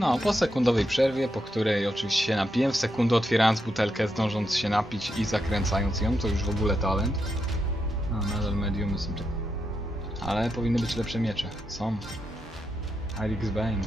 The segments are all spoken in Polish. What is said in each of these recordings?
No, po sekundowej przerwie, po której oczywiście się napiłem, w sekundę otwierając butelkę, zdążąc się napić i zakręcając ją, to już w ogóle talent. A, nadal mediumy są tak. Ale powinny być lepsze miecze. Są. Irix Bane.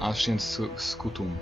Ancient Scutum.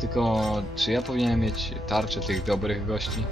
Tylko, czy ja powinienem mieć tarczę tych dobrych gości?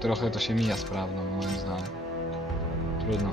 Trochę to się mija z prawdą, moim zdaniem. Trudno.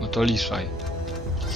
No to liszaj.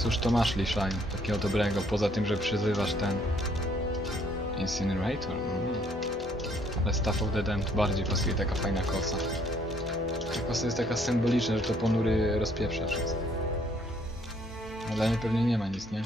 Cóż to masz liszaju, takiego dobrego, poza tym, że przyzywasz ten... Incinerator? Mm. Ale Staff of the Damned bardziej pasuje taka fajna kosa. Ta kosa jest taka symboliczna, że to ponury rozpieprza wszystko. A dla mnie pewnie nie ma nic, nie?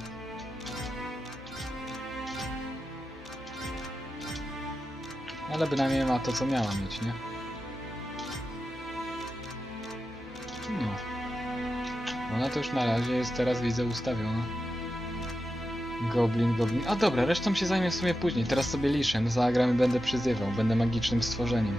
Ale bynajmniej ma to, co miała mieć, nie? Ona to już na razie jest teraz, widzę, ustawiona. Goblin, goblin. A dobra, resztą się zajmie w sumie później. Teraz sobie liszem zagram i będę przyzywał. Będę magicznym stworzeniem.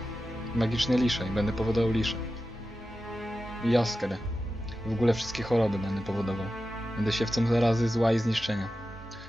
Magiczny liszej, będę powodował lisze. I Jaskrę. W ogóle wszystkie choroby będę powodował. Będę siewcą zarazy, zła i zniszczenia.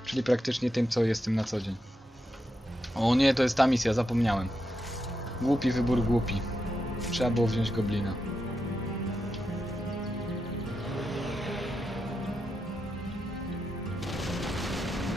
Czyli praktycznie tym, co jestem na co dzień. O nie, to jest ta misja, zapomniałem. Głupi wybór, głupi. Trzeba było wziąć goblina.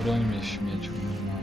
Broń mnie no.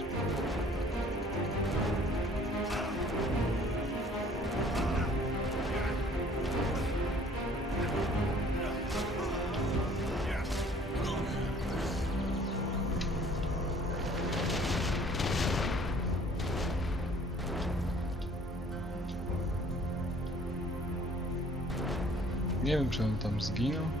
Nie wiem, czy on tam zginął.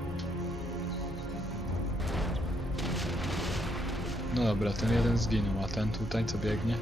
No dobra, ten jeden zginął, a ten tutaj co biegnie?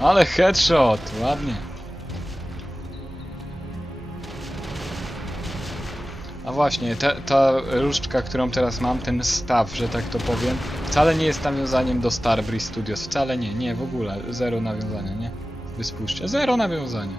Ale headshot! Ładnie. A właśnie, ta, ta różdżka, którą teraz mam, ten staw, że tak to powiem, wcale nie jest nawiązaniem do Starbreeze Studios. Wcale nie, nie, w ogóle. Zero nawiązania, nie? Wyspójrzcie. Zero nawiązania.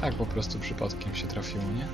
Tak po prostu przypadkiem się trafiło, nie?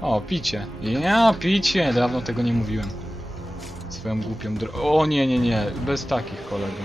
O, picie. Ja, picie! Dawno tego nie mówiłem. Swoją głupią dro... O nie, nie, nie. Bez takich, kolego.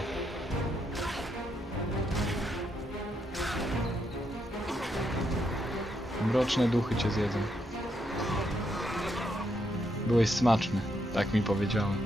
Mroczne duchy cię zjedzą. Byłeś smaczny, tak mi powiedziałem.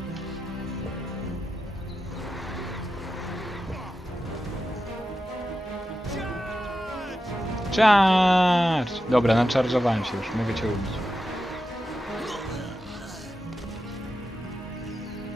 Charge! Dobra, naczarżowałem się już, mogę cię ubić.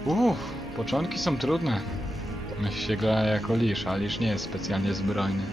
Uff, początki są trudne. Myśli się gra jako lisz, a lisz nie jest specjalnie zbrojny.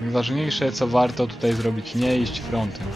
Najważniejsze co warto tutaj zrobić, nie iść frontem.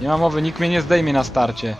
Nie ma mowy, nikt mnie nie zdejmie na starcie.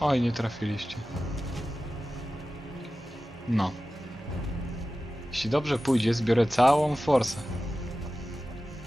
Oj, nie trafiliście. No. Jeśli dobrze pójdzie, zbiorę całą forsę.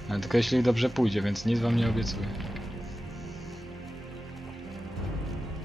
Ale tylko jeśli dobrze pójdzie, więc nic wam nie obiecuję.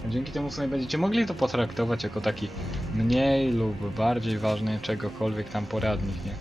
Dzięki temu sobie będziecie mogli to potraktować jako taki mniej lub bardziej ważny czegokolwiek tam poradnik, nie?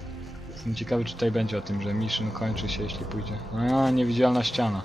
Jestem ciekawy, czy tutaj będzie o tym, że mission kończy się, jeśli pójdzie. A, niewidzialna ściana.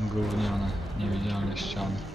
Gównione, niewidzialne ściany.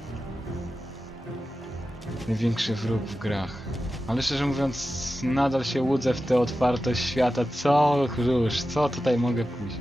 Największy wróg w grach. Ale szczerze mówiąc, nadal się łudzę w tę otwartość świata. Co już, co tutaj mogę pójść?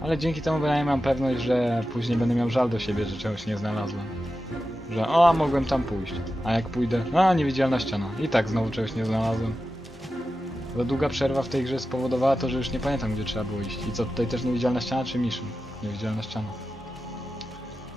Ale dzięki temu bynajmniej mam pewność, że później będę miał żal do siebie, że czegoś nie znalazłem. Że o, mogłem tam pójść. A jak pójdę, a niewidzialna ściana. I tak znowu czegoś nie znalazłem. Za długa przerwa w tej grze spowodowała to, że już nie pamiętam gdzie trzeba było iść. I co tutaj też niewidzialna ściana czy mission? Niewidzialna ściana.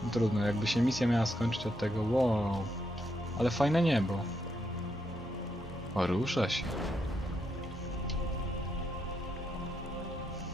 No trudno, jakby się misja miała skończyć od tego, wow. Ale fajne niebo. O, rusza się.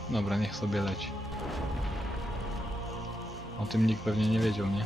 Dobra, niech sobie leci. O tym nikt pewnie nie wiedział, nie?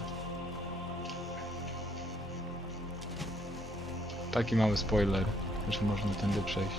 Taki mały spoiler, że można tędy przejść.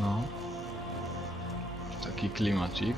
No. Taki klimacik.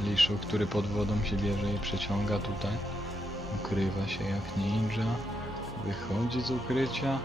Liszu, który pod wodą się bierze i przeciąga tutaj. Ukrywa się jak ninja. Wychodzi z ukrycia.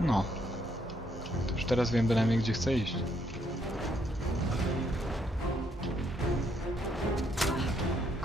No. To już teraz wiem bynajmniej gdzie chcę iść.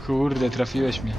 Kurde, trafiłeś mnie.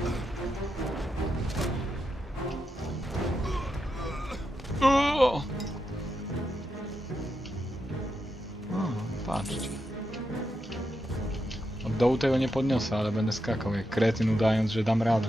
Dołu tego nie podniosę, ale będę skakał jak kretyn udając, że dam radę.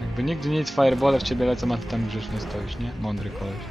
Jakby nigdy nic, firebole w ciebie lecą, a ty tam grzecznie stoisz, nie? Mądry koleś.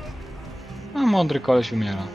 A mądry koleś umiera.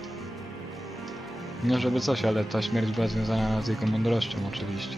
No żeby coś, ale ta śmierć była związana z jego mądrością oczywiście.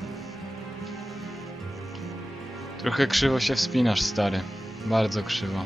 Trochę krzywo się wspinasz, stary. Bardzo krzywo.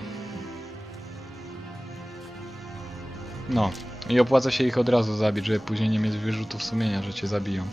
No. I opłaca się ich od razu zabić, żeby później nie mieć wyrzutów sumienia, że cię zabiją.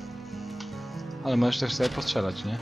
Ale możesz też sobie postrzelać, nie?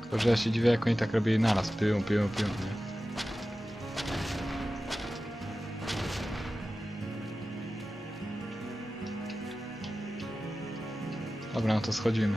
Tylko, że ja się dziwię, jak oni tak robili naraz. Piją, piją, piją, nie? Dobra, no to schodzimy.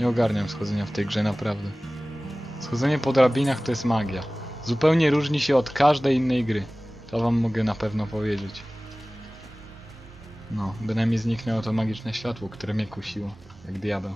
Nie ogarniam schodzenia w tej grze, naprawdę. Schodzenie po drabinach to jest magia. Zupełnie różni się od każdej innej gry. To wam mogę na pewno powiedzieć. No, bynajmniej zniknęło to magiczne światło, które mnie kusiło. Jak diabeł.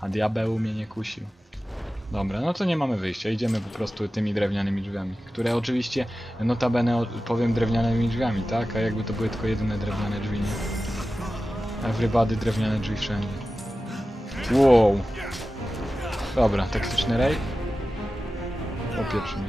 A diabeł mnie nie kusił. Dobra, no to nie mamy wyjścia. Idziemy po prostu tymi drewnianymi drzwiami. Które oczywiście, notabene powiem drewnianymi drzwiami, tak? A jakby to były tylko jedyne drewniane drzwi, nie? Everybody drewniane drzwi wszędzie. Wow. Dobra, taktyczny raid. Opieprz mnie.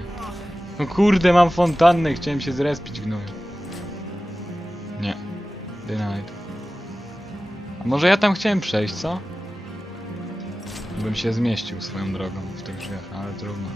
No kurde, mam fontannę, chciałem się zrespić gnoju. Nie. Denied. A może ja tam chciałem przejść, co? Bym się zmieścił swoją drogą w tych drzwiach, ale trudno.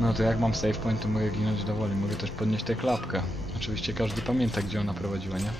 No to jak mam save point, to mogę ginąć do woli. Mogę też podnieść tę klapkę. Oczywiście każdy pamięta, gdzie ona prowadziła, nie?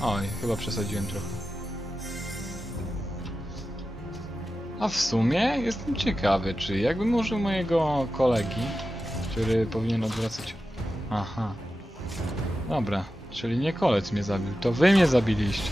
Oj, chyba przesadziłem trochę. A w sumie jestem ciekawy, czy jakbym użył mojego kolegi, który powinien odwracać... Aha. Dobra, czyli nie kolec mnie zabił, to wy mnie zabiliście.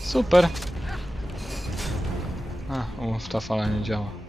Super. A, o, ta fala nie działa.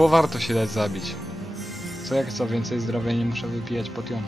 Było warto się dać zabić. Co jak co więcej zdrowia nie muszę wypijać potionu.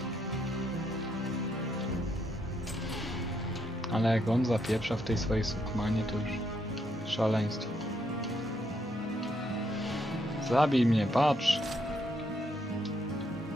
Ale jak on zapieprza w tej swojej sukmanie, to już szaleństwo. Zabij mnie, patrz!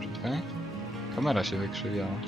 Czekaj. Kamera się wykrzywiała.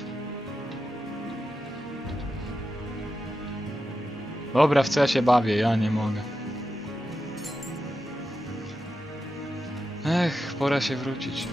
Dobra, w co ja się bawię? Ja nie mogę. Pora się wrócić.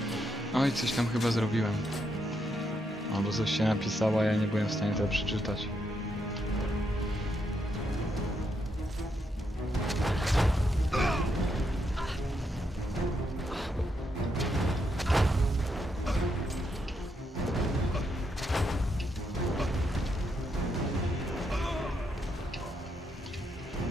Oj, coś tam chyba zrobiłem. Albo coś się napisało, a ja nie byłem w stanie to przeczytać.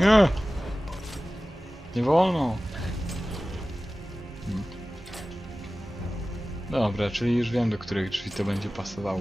Nie! Nie wolno! Dobra, czyli już wiem do których drzwi to będzie pasowało.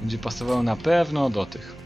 Będzie pasowało na pewno do tych.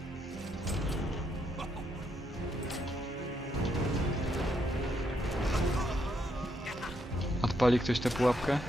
Odpali ktoś tę pułapkę?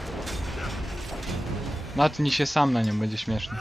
Natnij się sam na nią, będzie śmieszne.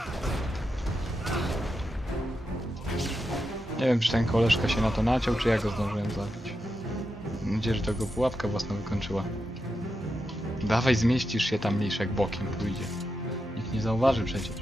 Nie wiem, czy ten koleżka się na to naciął, czy ja go zdążyłem zabić. Mam nadzieję, że to go pułapka własna wykończyła. Dawaj, zmieścisz się tam, Miszek, bokiem pójdzie. Nikt nie zauważy przecież.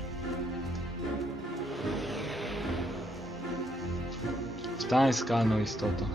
Wstań, skalną no, istoto.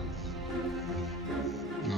No.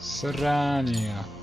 Srania.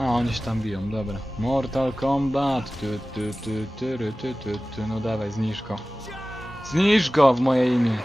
A, oni się tam biją, dobra. Mortal Kombat. Tu, tu, tu, tu, tu, tu, tu, tu. No dawaj, zniszcz go. Zniszcz go w moje imię.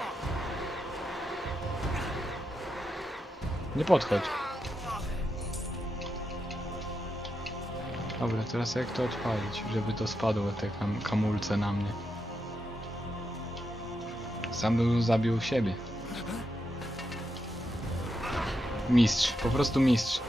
Nie podchodź. Dobra, teraz jak to odpalić, żeby to spadło, te kam kamulce na mnie. Sam bym zabił siebie. Mistrz, po prostu mistrz.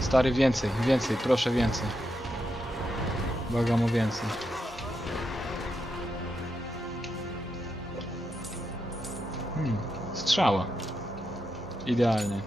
Stary, więcej, więcej, proszę więcej. Błagam o więcej. Hmm, strzała. Idealnie.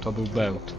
To był bełt.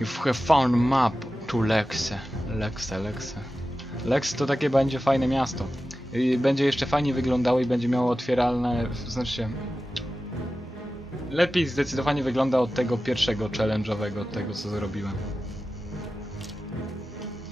You have found map to Lexe. Lexe, Lexe. Lex to takie będzie fajne miasto. I będzie jeszcze fajnie wyglądało i będzie miało otwieralne, znaczy lepiej zdecydowanie wygląda od tego pierwszego challenge'owego, od tego co zrobiłem.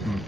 Hmm.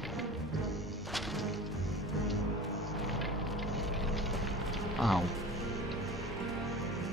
Au.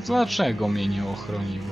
Dlaczego mnie nie ochroniło?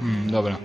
Hmm, dobra.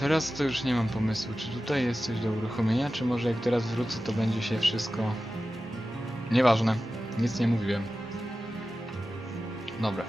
Teraz to już nie mam pomysłu, czy tutaj jest coś do uruchomienia, czy może jak teraz wrócę, to będzie się wszystko... Nieważne. Nic nie mówiłem. Dobra.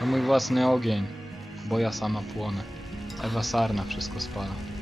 To mój własny ogień, bo ja sama płonę. Ewa Sarna wszystko spala.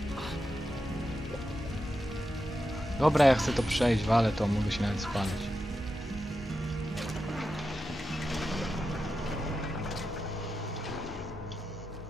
Dobra, ja chcę to przejść, ale to mogę się nawet spalić.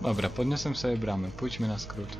Dobra, podniosłem sobie bramę, pójdźmy na skrót.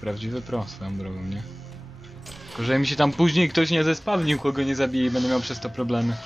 Prawdziwy pro swoją drogą, nie? Tylko, że mi się tam później ktoś nie zespawnił, kogo nie zabije i będę miał przez to problemy.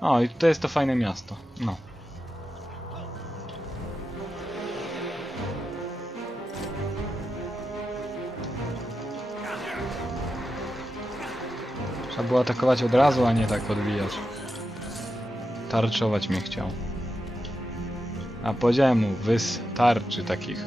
O, i tutaj jest to fajne miasto. No. Trzeba było atakować od razu, a nie tak odbijać. Tarczować mnie chciał. A powiedziałem mu, wystarczy takich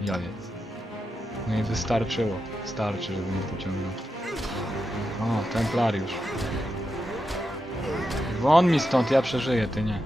jajec. No i wystarczyło. Starczy, żeby mnie pociągnął. O, templariusz. Won mi stąd, ja przeżyję, ty nie.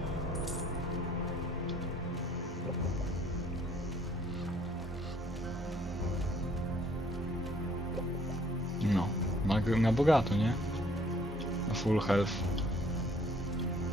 No, na, na bogato, nie? full health.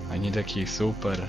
I need a key, super.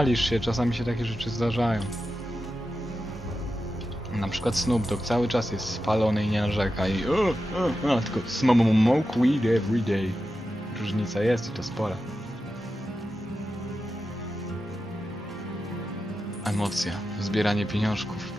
Palisz się, czasami się takie rzeczy zdarzają. Na przykład Snoop Dogg cały czas jest spalony i nie narzeka i tylko smoke weed every day. Różnica jest i to spora. Emocja, zbieranie pieniążków.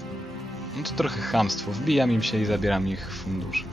No to trochę chamstwo, wbijam im się i zabieram ich fundusz.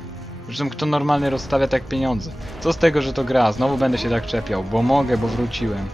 Zresztą kto normalnie rozstawia tak pieniądze? Co z tego, że to gra? Znowu będę się tak czepiał, bo mogę, bo wróciłem.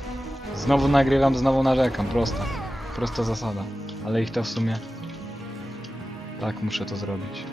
Znowu nagrywam, znowu narzekam, prosta. Prosta zasada. Ale ich to w sumie... Tak, muszę to zrobić.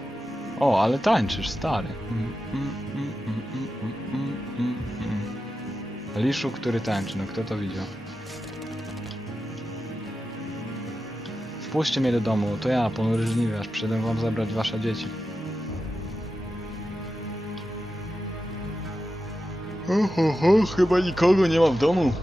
O, ale tańczysz, stary. Mm, mm, mm, Liszu, który tańczy, no kto to widział? Wpuśćcie mnie do domu, to ja, ponury żniwiarz, przyjdę wam zabrać wasze dzieci. Ho, ho, ho, chyba nikogo nie ma w domu.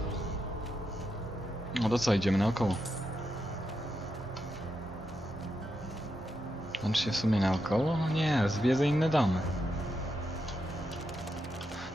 No to co, idziemy naokoło. Znaczy się w sumie naokoło? No nie, zwiedzę inne domy.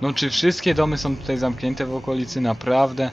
No czy wszystkie domy są tutaj zamknięte w okolicy? Naprawdę?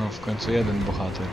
No w końcu jeden bohater.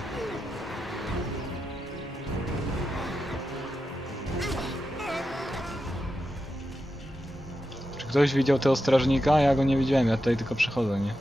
Ktoś widział tego strażnika? Ja go nie widziałem, ja tutaj tylko przechodzę, nie?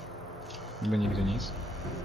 Jakby nigdy nic.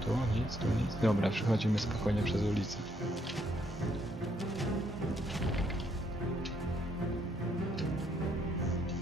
Tu nic, tu nic. Dobra, przechodzimy spokojnie przez ulicę.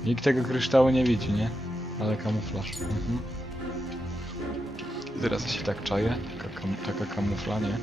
Nikt tego kryształu nie widzi, nie? Ale kamuflaż. Mhm. Teraz się tak czaję. Taka, kam taka kamufla, nie?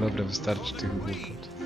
Dobra, wystarczy tych głupot.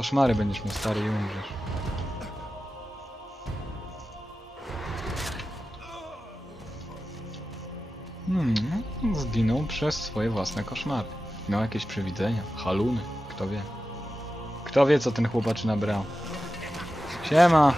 Koszmary będziesz miał stary i umrzesz. Hmm, zginął przez swoje własne koszmary. Miał jakieś przewidzenia, haluny, kto wie. Kto wie co ten chłopaczyna brał. Siema!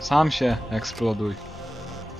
Sam się eksploduj.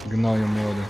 Gnoju młody.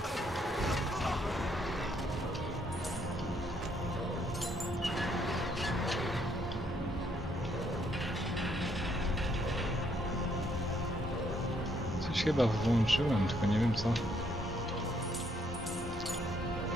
Chyba włączyłem, tylko nie wiem co.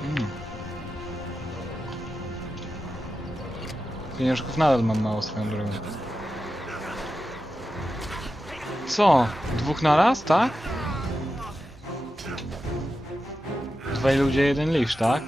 Mm. Pieniążków nadal mam mało swoją drogą. Co? Dwóch na raz, tak? Dwaj ludzie, jeden lisz, tak?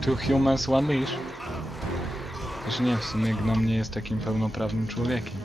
Two humans, one leash. Też nie, w sumie gnom nie jest takim pełnoprawnym człowiekiem.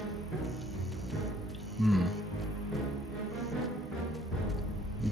Hmm.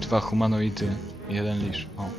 Dwa humanoidy, jeden lisz. O.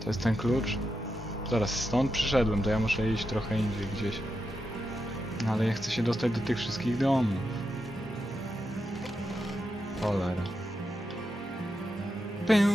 To jest ten klucz? Zaraz, stąd przyszedłem, to ja muszę iść trochę indziej gdzieś. No, Ale ja chcę się dostać do tych wszystkich domów. Cholera. Piu.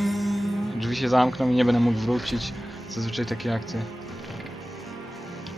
Drzwi się zamkną i nie będę mógł wrócić. Zazwyczaj takie akcje.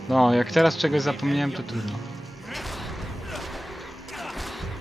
No, jak teraz czegoś zapomniałem, to trudno.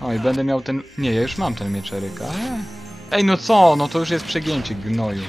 O, i będę miał ten... Nie, ja już mam ten mieczeryk, ale... Ej, no co? No to już jest przegięcie, gnoju.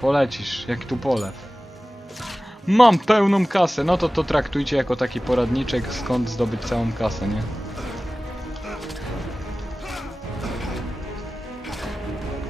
Polecisz, jak tu polew. Mam pełną kasę, no to to traktujcie jako taki poradniczek, skąd zdobyć całą kasę, nie?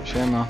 Siema.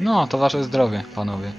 No, to wasze zdrowie, panowie.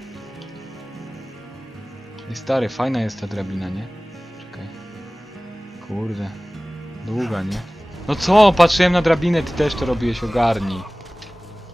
I stary, fajna jest ta drabina, nie? Czekaj. Kurde. Długa, nie? No co? Patrzyłem na drabinę, ty też to robiłeś, ogarnij.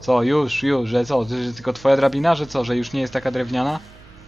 Co, już, już, że co? Że tylko twoja drabina, że co? Że już nie jest taka drewniana?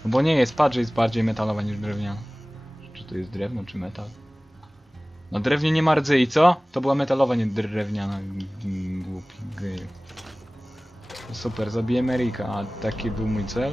No bo nie jest, patrz, że jest bardziej metalowa niż drewniana. Czy to jest drewno, czy metal? No drewnie nie ma rdzy co? To była metalowa, nie drewniana. Głupi geju. Super, zabiję Erika, a taki był mój cel?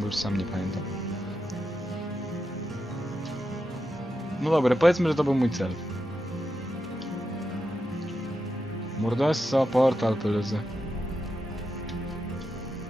Bo już sam nie pamiętam. No dobra, powiedzmy, że to był mój cel. Mordesso, portal pylyzy.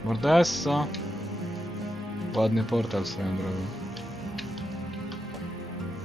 Mordesso. Ładny portal swoją drogą.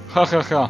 Ha ha ha.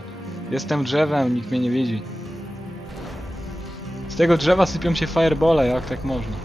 Jestem drzewem, nikt mnie nie widzi. Z tego drzewa sypią się firebole, jak tak można?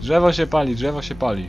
Drzewo się pali, drzewo się pali.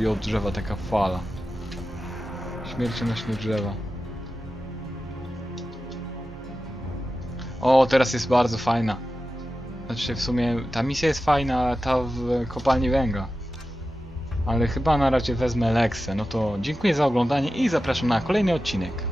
I od drzewa taka fala. Śmiercionośnie drzewa. O, teraz jest bardzo fajna. Znaczy w sumie ta misja jest fajna, ta w kopalni węgla. Ale chyba na razie wezmę Lexę. No to dziękuję za oglądanie i zapraszam na kolejny odcinek.